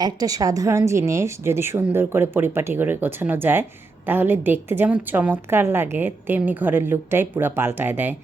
একটা সাধারণ জিনিস যদি সুন্দর করে পরিপাটি করে গোছানো যায়, তাহলে দেখতে যেমন চমৎকার লাগে, তেমনি ঘরের লুকটাই পুরো পাল্টায় দেয়।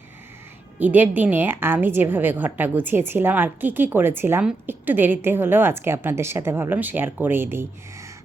ঈদের দিনে আমি যেভাবে ঘরটা গুছিয়েছিলাম আর কি কি করেছিলাম, একটু দেরিতে হলেও আজকে আপনাদের সাথে ভাবলাম শেয়ার করেই দিই।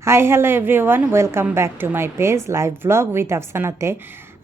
Hi hello everyone welcome back to my page live blog with আফসানাতে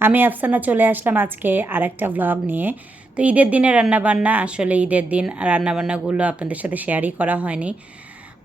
আমি আফসানা চলে আসলাম আজকে আরেকটা ব্লগ নিয়ে। তো ঈদের দিনে রান্নাবান্না, আসলে ঈদের দিন রান্নাবান্নাগুলো আপনাদের সাথে শেয়ারই করা হয়নি।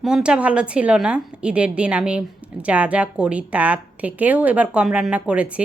মনটা ভালো ছিল না। ঈদের দিন আমি যা যা করি তার থেকেও এবার কম রান্না করেছি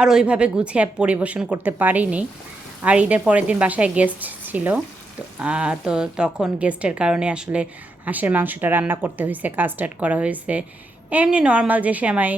আর ওইভাবে গুছিয়ে পরিবেশন করতে পারিনি। আর ঈদের পরের দিন বাসায় গেস্ট ছিল। তো তখন গেস্টের কারণে আসলে হাঁসের মাংসটা রান্না করতে হয়েছে কাস্টার্ড করা হয়েছে। এমনি নর্মাল যে সেমাই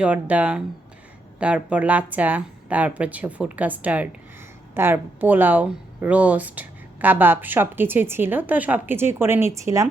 জর্দা, তারপর লাচা তারপর হচ্ছে ফুড কাস্টার্ড তার পোলাও রোস্ট কাবাব সব কিছুই ছিল। তো সব কিছুই করে নিচ্ছিলাম।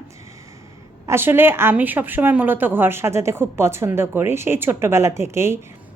আসলে আমি সবসময় মূলত ঘর সাজাতে খুব পছন্দ করি। সেই ছোট্টবেলা থেকেই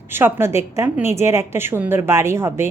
স্বপ্ন দেখতাম নিজের একটা সুন্দর বাড়ি হবে।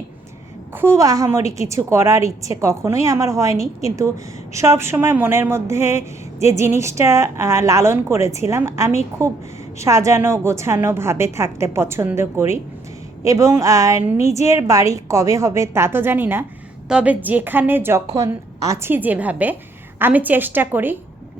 খুব আহামরি কিছু করার ইচ্ছে কখনোই আমার হয়নি। কিন্তু সব সময় মনের মধ্যে যে জিনিসটা লালন করেছিলাম, আমি খুব সাজানো গোছানোভাবে থাকতে পছন্দ করি। এবং নিজের বাড়ি কবে হবে তা তো জানি না। তবে যেখানে যখন আছি যেভাবে, আমি চেষ্টা করি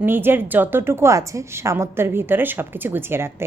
নিজের যতটুকু আছে সামর্থ্যের ভিতরে সব কিছু গুছিয়ে রাখতে।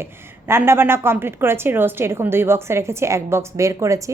রান্নাবান্না কমপ্লিট করেছি রোস্ট এরকম দুই বক্সে রেখেছি, এক বক্স বের করেছি।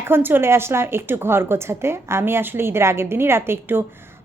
এখন চলে আসলাম একটু ঘর গোছাতে। আমি আসলে ঈদের আগের দিনই রাতে একটু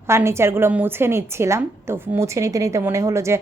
ফার্নিচারগুলো মুছে নিচ্ছিলাম। তো মুছে নিতে নিতে মনে হলো যে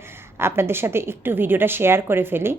আপনাদের সাথে একটু ভিডিওটা শেয়ার করে ফেলি।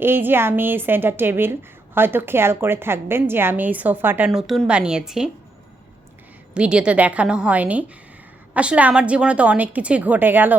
এই যে আমি সেন্টার টেবিল হয়তো খেয়াল করে থাকবেন যে আমি এই সোফাটা নতুন বানিয়েছি। ভিডিওতে দেখানো হয়নি। আসলে আমার জীবনে তো অনেক কিছুই ঘটে গেল।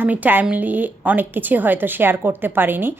আমি টাইমলি অনেক কিছুই হয়তো শেয়ার করতে পারিনি।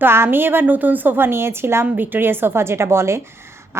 তো আমি এবার নতুন সোফা নিয়েছিলাম ভিক্টোরিয়া সোফা যেটা বলে।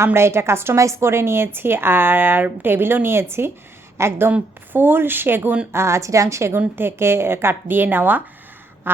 আমরা এটা কাস্টমাইজ করে নিয়েছি আর টেবিলও নিয়েছি। একদম ফুল সেগুন চিটাং সেগুন থেকে কাট দিয়ে নেওয়া।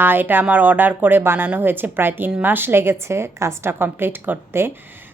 আর এটা আমার অর্ডার করে বানানো হয়েছে, প্রায় তিন মাস লেগেছে কাজটা কমপ্লিট করতে।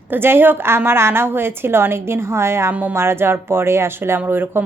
তো যাই হোক, আমার আনা হয়েছিল অনেক দিন হয়, আম্মু মারা যাওয়ার পরে আসলে আমার ওইরকম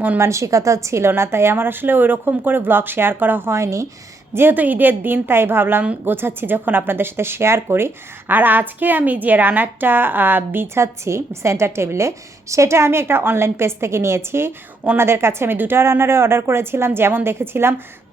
মন মানসিকতা ছিল না, তাই আমার আসলে ওই রকম করে ব্লগ শেয়ার করা হয়নি। যেহেতু ঈদের দিন, তাই ভাবলাম গোছাচ্ছি যখন আপনাদের সাথে শেয়ার করি। আর আজকে আমি যে রানারটা বিছাচ্ছি সেন্টার টেবিলে সেটা আমি একটা অনলাইন পেজ থেকে নিয়েছি। ওনাদের কাছে আমি দুটো রানারে অর্ডার করেছিলাম যেমন দেখেছিলাম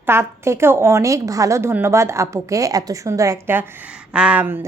তার থেকে অনেক ভালো ধন্যবাদ আপুকে এত সুন্দর একটা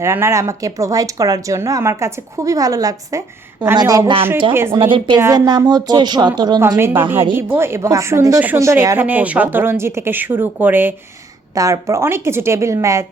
রানার আমাকে প্রোভাইড করার জন্য। আমার কাছে খুবই ভালো লাগছে। ওনাদের নামটা ওনাদের পেজের নাম হচ্ছে শতরঞ্জি বাহারি। এবং সুন্দর সুন্দর এখানে শতরঞ্জি থেকে শুরু করে তারপর অনেক কিছু টেবিল ম্যাট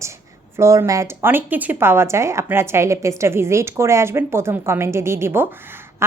ফ্লোর ম্যাট অনেক কিছুই পাওয়া যায়। আপনারা চাইলে পেজটা ভিজিট করে আসবেন। প্রথম কমেন্টে দিয়ে দিব।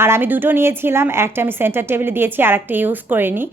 আর আমি দুটো নিয়েছিলাম একটা আমি সেন্টার টেবিলে দিয়েছি আর একটা ইউজ করিনি।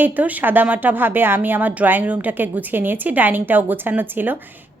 এই তো সাদামাটাভাবে আমি আমার ড্রয়িং রুমটাকে গুছিয়ে নিয়েছি ডাইনিংটাও গোছানো ছিল।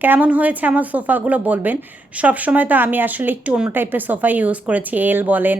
কেমন হয়েছে আমার সোফাগুলো বলবেন? সব সময় তো আমি আসলে একটু অন্য টাইপের সোফা ইউজ করেছি এল বলেন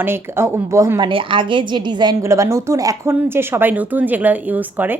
অনেক মানে আগে যে ডিজাইনগুলো বা নতুন এখন যে সবাই নতুন যেগুলো ইউজ করে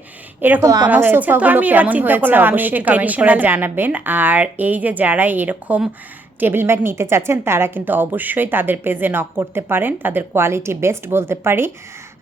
এরকম করা আমার সোফাগুলো কেমন হয়েছে আমি একটু করে জানাবেন। আর এই যে যারা এরকম টেবিল ম্যাট নিতে চাচ্ছেন, তারা কিন্তু অবশ্যই তাদের পেজে নক করতে পারেন, তাদের কোয়ালিটি বেস্ট বলতে পারি।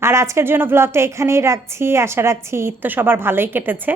আর আজকের জন্য ব্লগটা এখানেই রাখছি, আশা রাখছি ঈদ তো সবার ভালোই কেটেছে।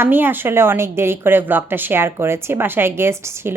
আমি আসলে অনেক দেরি করে ব্লগটা শেয়ার করেছি, বাসায় গেস্ট ছিল,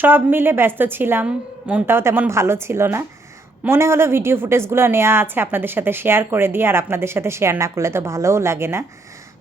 সব মিলে ব্যস্ত ছিলাম, মনটাও তেমন ভালো ছিল না। মনে হলো ভিডিও ফুটেজগুলো নেওয়া আছে, আপনাদের সাথে শেয়ার করে দিই, আর আপনাদের সাথে শেয়ার না করলে তো ভালোও লাগে না।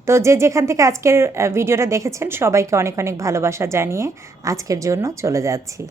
তো যে যেখান থেকে আজকের ভিডিওটা দেখেছেন, সবাইকে অনেক অনেক ভালোবাসা জানিয়ে আজকের জন্য চলে যাচ্ছি।